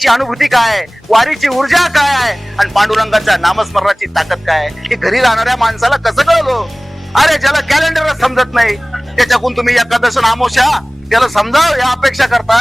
ची अनुभूती काय आहे? वारीची ऊर्जा काय आहे? आणि पांडुरंगाच्या नामस्मरणाची ताकद काय आहे? हे घरी राहणाऱ्या माणसाला कसं कळलो हो? अरे ज्याला कॅलेंडरच समजत नाही त्याच्याकून तुम्ही एकादश नामोशा त्याला समजाव या अपेक्षा करता.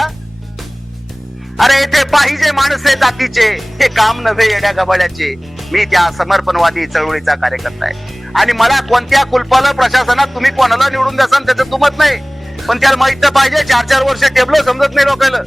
अरे इथे पाहिजे माणसे जातीचे हे काम नव्हे येड्या गबाड्याचे. मी त्या समर्पणवादी चळवळीचा कार्यकर्ता आहे. आणि मला कोणत्या कुलपाला प्रशासनात तुम्ही कोणाला निवडून द्यासान त्याचं तुमत नाही. पण त्याला माहीत तर पाहिजे चार चार वर्ष टेबल समजत नाही लोकांना.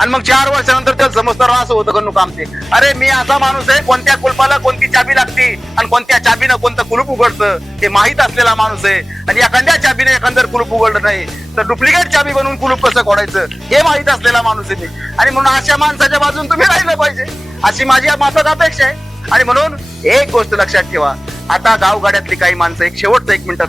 आणि मग चार वर्षानंतर त्याला समजणार असं होतं करणू काम ते अरे मी असा माणूस आहे कोणत्या कुलपाला कोणती चाबी लागते आणि कोणत्या चाबीनं कोणतं कुलूप उघडतं हे माहीत असलेला माणूस आहे आणि एखाद्या चाबीने एखादं कुलूप उघडलं नाही तर डुप्लिकेट चाबी बनवून कुलूप कसं खोडायचं हे माहीत असलेला माणूस आहे मी. आणि म्हणून अशा माणसाच्या बाजून तुम्ही राहिलं पाहिजे. अशी माझी माफक अपेक्षा आहे. आणि म्हणून एक गोष्ट लक्षात ठेवा आता गावगाड्यातली काही माणसं एक शेवटचं एक मिनिटात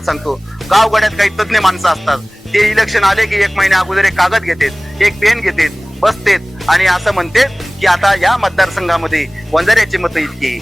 सांगतो गावगाड्यात काही तज्ज्ञ माणसं असतात ते इलेक्शन आले की एक महिन्या अगोदर एक कागद घेतात एक पेन घेतात बसतेत. आणि असं म्हणते की आता या मतदारसंघामध्ये वंजाऱ्याचे मत इतके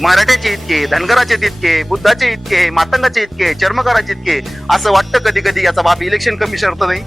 मराठ्याचे इतके धनगराचे तितके बुद्धाचे इतके मातंगाचे इतके चर्मकाराचे इतके असं वाटतं कधी कधी याचा बाप इलेक्शन कमिशनर तर नाही?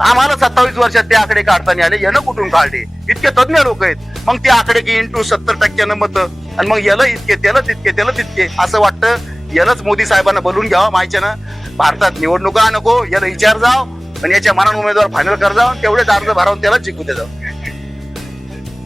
आम्हाला सत्तावीस वर्षात ते आकडे काढताना आले यानं कुठून काढले? इतके तज्ञ लोक आहेत. मग ते आकडे की इंटू सत्तर टक्क्यानं मत आणि मग याला इतके त्याला तितके त्याला तितके असं वाटतं. यालाच मोदी साहेबांना बोलून घ्यावा माहितीनं भारतात निवडणुका नको याला विचार जाव. आणि याच्या मनान उमेदवार फायनल कर जाऊन तेवढेच अर्ज भरावून त्याला जिंकू दे जाऊ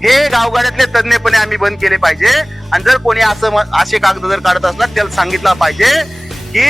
हे गावगाड्यातले तज्ञपणे आम्ही बंद केले पाहिजे. आणि जर कोणी असं असे कागद जर काढत असला त्याला सांगितलं पाहिजे की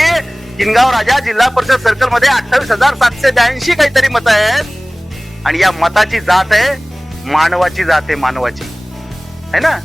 किनगाव राजा जिल्हा परिषद सर्कलमध्ये अठ्ठावीस हजार सातशे ब्याऐंशी काहीतरी मत आहेत. आणि या मताची जात आहे मानवाची जात आहे मानवाची. है ना?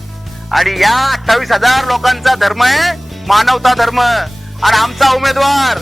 आणि या अठ्ठावीस हजार लोकांचा धर्म आहे मानवता धर्म. आणि आमचा उमेदवार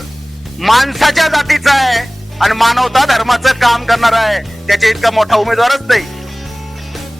माणसाच्या जातीचा आहे. आणि मानवता धर्माचं काम करणार आहे. त्याच्या इतका मोठा उमेदवारच नाही.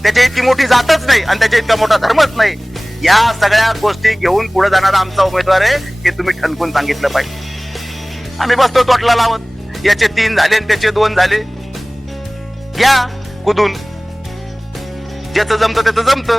त्याच्या इतकी मोठी जातच नाही आणि त्याच्या इतका मोठा धर्मच नाही. या सगळ्या गोष्टी घेऊन पुढे जाणारा आमचा उमेदवार आहे हे तुम्ही ठणकून सांगितलं पाहिजे. आम्ही बसतो तोटला लावत. याचे तीन झाले आणि त्याचे दोन झाले. घ्या कुदून. ज्याचं जमतं त्याचं जमतं.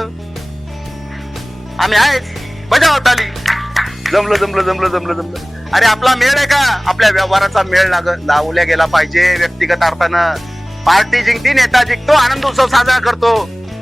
आम्ही आहेच. बजाव आली. जमलं जमलं जमलं जमलं जमलं. अरे आपला मेळ आहे का? आपल्या व्यवहाराचा मेळ लाग लावल्या गेला पाहिजे व्यक्तिगत अर्थानं. पार्टी जिंकती नेता जिंकतो आनंद उत्सव साजरा करतो.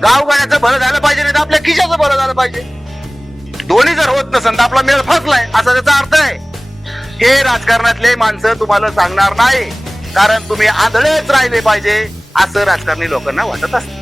गावगाड्याचं भलं झालं पाहिजे नाही तर आपल्या खिशाचं भलं झालं पाहिजे. दोन्ही जर होत नसेल तर आपला मेळ फसलाय असा त्याचा अर्थ आहे. हे राजकारणातले माणसं तुम्हाला सांगणार नाही कारण तुम्ही आंधळेच राहिले पाहिजे असं राजकारणी लोकांना वाटत असत.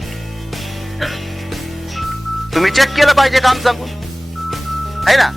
तुम्ही चेक केलं पाहिजे काम सांगून. है ना?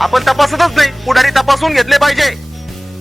आपण तपासतच नाही. पुढारी तपासून घेतले पाहिजे.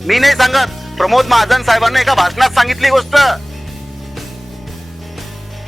मी नाही सांगत. प्रमोद महाजन साहेबांना एका भाषणात सांगितली गोष्ट.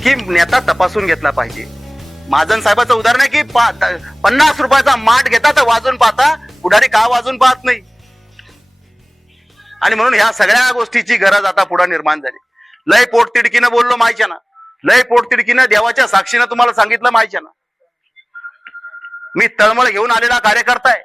की नेता तपासून घेतला पाहिजे. महाजन साहेबाचं उदाहरण आहे की पन्नास रुपयाचा माठ घेता तर वाजून पाहता. पुढारी का वाजून पाहत नाही? आणि म्हणून ह्या सगळ्या गोष्टीची गरज आता पुढे निर्माण झाली. लय पोटतिडकीनं बोललो माहिती ना. लय पोटतिडकीनं देवाच्या साक्षीनं तुम्हाला सांगितलं माहिती ना. मी तळमळ घेऊन आलेला कार्यकर्ता आहे.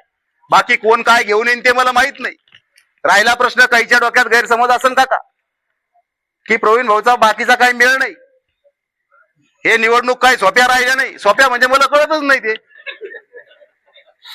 बाकी कोण काय घेऊन येईन ते मला माहीत नाही. राहिला प्रश्न काहीच्या डोक्यात गैरसमज असेल का का? की प्रवीण भाऊचा बाकीचा काही मेळ नाही. हे निवडणूक काही सोप्या राहिल्या नाही. सोप्या म्हणजे मला कळतच नाही ते.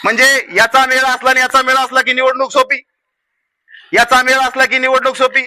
म्हणजे याचा मेळ असला आणि याचा मेळ असला की निवडणूक सोपी. याचा मेळ असला की निवडणूक सोपी.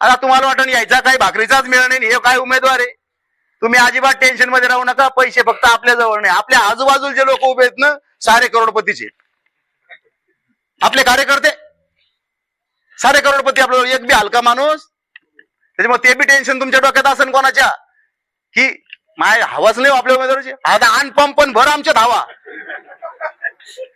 आता तुम्हाला वाटण यायचा काही भाकरीचाच मेळ नाही हे काय उमेदवार आहे? तुम्ही अजिबात टेन्शनमध्ये राहू नका. पैसे फक्त आपल्या जवळ नाही. आपल्या आजूबाजूचे लोक उभे आहेत ना सारे करोडपतीचे. आपले कार्यकर्ते. सारे करोडपती आपल्याला एक बी हलका माणूस. त्याच्यामुळे ते बी टेन्शन तुमच्या डोक्यात असेल कोणाच्या? की माय हवाच नाही आपल्या उमेदवाराची आता अनपंप पण भर आमच्यात हवा.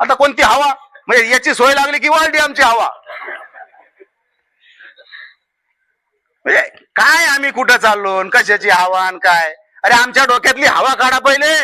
आता कोणती हवा? म्हणजे याची सोय लागली की वाढली आमची हवा. म्हणजे काय आम्ही कुठं चाललो कशाची हवा आणि काय? अरे आमच्या डोक्यातली हवा काढा पहिले.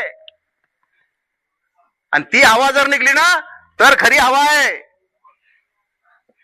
आणि ती हवा जर निघली ना तर खरी हवा आहे.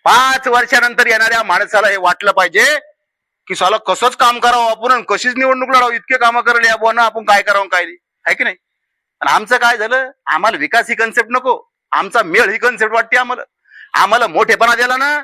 पाच वर्षानंतर येणाऱ्या माणसाला हे वाटलं पाहिजे की साला कसंच काम करावं आपण आणि कशीच निवडणूक लढावं इतके कामं करले आपण आपण काय करावं काय नाही. आहे की नाही? आणि आमचं काय झालं? आम्हाला विकास ही कन्सेप्ट नको. आमचा मेळ ही कन्सेप्ट वाटते आम्हाला. आम्हाला मोठेपणा दिला ना.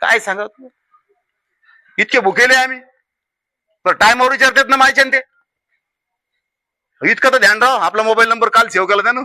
काय सांगा इतके भुकेले आम्ही. तर टायमावर विचारतात ना माहिती ते. इतकं तर ध्यान राव आपला मोबाईल नंबर काल सेव्ह केला त्यानं.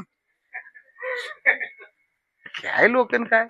काय लोक काय?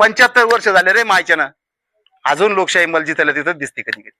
पंच्याहत्तर वर्ष झाले रे मायच्यानं. अजून लोकशाही मलजितला तिथं दिसते कधी कधी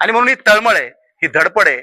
आणि म्हणून ही तळमळ आहे ही धडपड आहे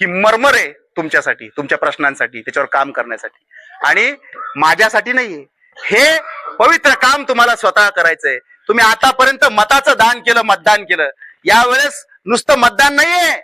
ही मरमर आहे तुमच्यासाठी तुमच्या प्रश्नांसाठी त्याच्यावर काम करण्यासाठी. आणि माझ्यासाठी नाहीये. हे पवित्र काम तुम्हाला स्वतः करायचंय. तुम्ही आतापर्यंत मताचं दान केलं मतदान केलं. यावेळेस नुसतं मतदान नाहीये.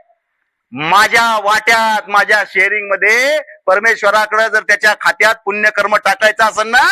माझ्या वाट्यात माझ्या शेअरिंगमध्ये परमेश्वराकडे जर त्याच्या खात्यात पुण्यकर्म टाकायचं असेल ना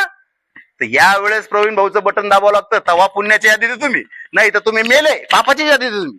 तर यावेळेस प्रवीण भाऊचं बटन दाबावं लागतं. तवा पुण्याच्या यादी तुम्ही नाही तर तुम्ही मेले पापाची यादी तुम्ही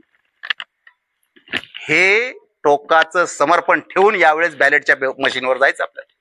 हे टोकाचं समर्पण ठेवून यावेळेस बॅलेटच्या मशीनवर जायचं आपल्याला.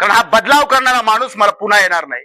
कारण हा बदलाव करणारा माणूस मला पुन्हा येणार नाही.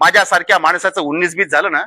माझ्यासारख्या माणसाचं उन्नीस बीस झालं ना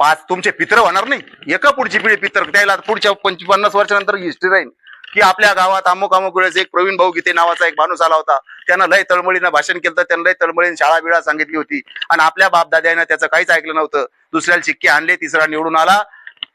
पाच तुमचे पित्र होणार नाही. एका पुढची पिढी पित्र त्याला पुढच्या पंचवीस पन्नास वर्षानंतर हिस्ट्री राहील. की आपल्या गावात अमुक अमुक वेळेस एक प्रवीण भाऊ गीते नावाचा एक माणूस आला होता. त्यांना लय तळमळीनं भाषण केलं त्यानं लय तळमळीनं शाळा बिळा सांगितली होती. आणि आपल्या बापदाद्यानं त्याचं काहीच ऐकलं नव्हतं. दुसऱ्याला शिक्के आणले तिसरा निवडून आला.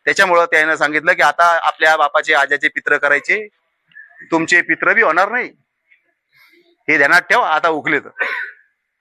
त्याच्यामुळं त्यानं सांगितलं की आता आपल्या बापाचे आजाचे पित्र करायचे. तुमचे पित्र बी होणार नाही. हे ध्यानात ठेवा आता उकले तर.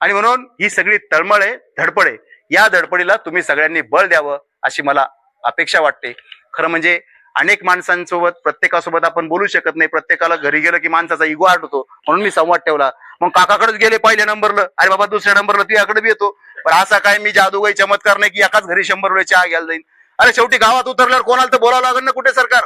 आणि म्हणून ही सगळी तळमळ आहे धडपड आहे. या धडपडीला तुम्ही सगळ्यांनी बळ द्यावं अशी मला अपेक्षा वाटते. खरं म्हणजे अनेक माणसांसोबत प्रत्येकासोबत आपण बोलू शकत नाही. प्रत्येकाला घरी गेलं की माणसाचा इगो आर्ट होतो म्हणून मी संवाद ठेवला. मग काकाकडेच गेले पहिल्या नंबरला. अरे बाबा दुसऱ्या नंबरला तुझ्याकडे बी येतो. पण असा काय मी जादूगाई चमत्कार नाही की एकाच घरी शंभर रुपये चहा घ्यायला जाईन. अरे शेवटी गावात उतरल्यावर कोणाला तर बोलावं लागेल ना कुठे सरकार?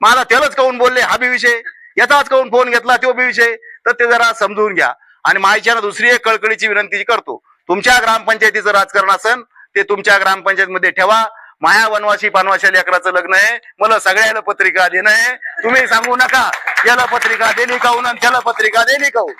मला त्यालाच काऊन बोलले? हा बी विषय. याचाच काहून फोन घेतला? तो बी विषय. तर ते जरा समजून घ्या. आणि मायच्यानं दुसरी एक कळकळीची विनंती करतो. तुमच्या ग्रामपंचायतीचं राजकारण असन ते तुमच्या ग्रामपंचायतीमध्ये ठेवा. माया वनवासी पानवाशा लेकराचं लग्न आहे. मला सगळ्याला पत्रिका देणं आहे. तुम्ही सांगू नका याला पत्रिका दिली काऊन आणि त्याला पत्रिका दिली काऊन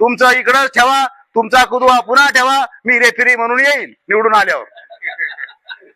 तुमचं इकडंच ठेवा तुमचा कुदवा पुन्हा ठेवा मी रेफरी म्हणून येईल निवडून आल्यावर.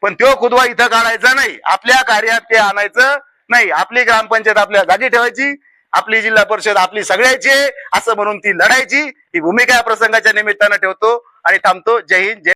पण तो कुदवा इथं काढायचा नाही. आपल्या कार्यात ते आणायचं नाही. आपली ग्रामपंचायत आपल्या जागी ठेवायची. आपली जिल्हा परिषद आपली सगळ्याची असं म्हणून ती लढायची. ही भूमिका या प्रसंगाच्या निमित्तानं ठेवतो आणि थांबतो. जय हिंद जय